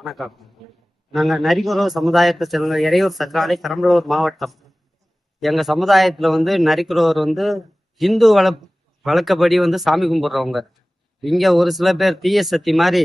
வணக்கம் நாங்க நரிக்குறவர் சமுதாயத்தை சேர்ந்த இறையூர் சக்கராலை பெரம்பலூர் மாவட்டம். எங்க சமுதாயத்துல வந்து நரிக்குறவர் வந்து இந்து வழ வழக்கப்படி வந்து சாமி கும்பிடுறவங்க. இங்க ஒரு சில பேர் தீய சக்தி மாதிரி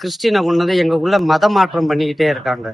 கிறிஸ்டினை கொண்டது எங்க உள்ள மத மாற்றம் பண்ணிக்கிட்டே இருக்காங்க.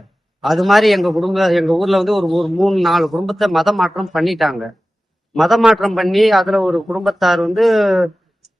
அது மாதிரி எங்க குடும்ப எங்க ஊர்ல வந்து ஒரு ஒரு மூணு நாலு குடும்பத்தை மத மாற்றம் பண்ணிட்டாங்க. மத மாற்றம் பண்ணி அதுல ஒரு குடும்பத்தார் வந்து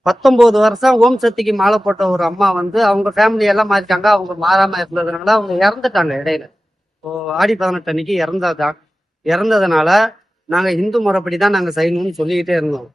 பத்தொன்பது வருஷம் ஓம் சக்திக்கு மாலை போட்ட ஒரு அம்மா வந்து அவங்க ஃபேமிலி எல்லாம் மாறிட்டாங்க. அவங்க மாறாம இருந்ததுனால அவங்க இறந்துட்டாங்க இடையில. இப்போ ஆடி பதினெட்டு அன்னைக்கு இறந்தாதான் இறந்ததுனால நாங்க இந்து முறைப்படி தான் நாங்க செய்யணும்னு சொல்லிக்கிட்டே இருந்தோம்.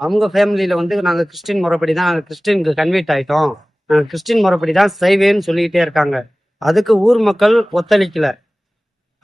அவங்க ஃபேமிலியில வந்து நாங்க கிறிஸ்டின் முறைப்படி தான் நாங்க கிறிஸ்டினுக்கு கன்வெர்ட் ஆயிட்டோம். நாங்க கிறிஸ்டின் முறைப்படி தான் செய்வேன்னு சொல்லிக்கிட்டே இருக்காங்க. அதுக்கு ஊர் மக்கள் ஒத்துழைக்கல.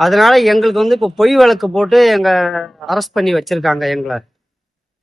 அதனால எங்களுக்கு வந்து இப்போ பொய் வழக்கு போட்டு எங்க அரெஸ்ட் பண்ணி வச்சிருக்காங்க எங்களை.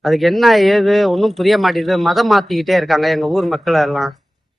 அதுக்கு என்ன ஏது? ஒன்றும் புரிய மாட்டேங்குது. மதம் மாற்றிக்கிட்டே இருக்காங்க எங்கள் ஊர் மக்கள் எல்லாம்.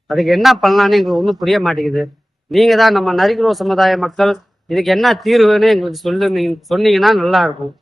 அதுக்கு என்ன பண்ணலான்னு எங்களுக்கு ஒன்றும் புரிய மாட்டேங்குது. நீங்கள் தான் நம்ம நரிக்குறோ சமுதாய மக்கள் இதுக்கு என்ன தீர்வுன்னு எங்களுக்கு சொல்லு நீங்கள் சொன்னீங்கன்னா நல்லா இருக்கும்.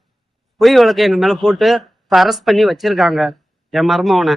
பொய் வழக்கு எங்கள் மேலே போட்டு இப்போ அரெஸ்ட் பண்ணி வச்சிருக்காங்க. என் மருமவனை.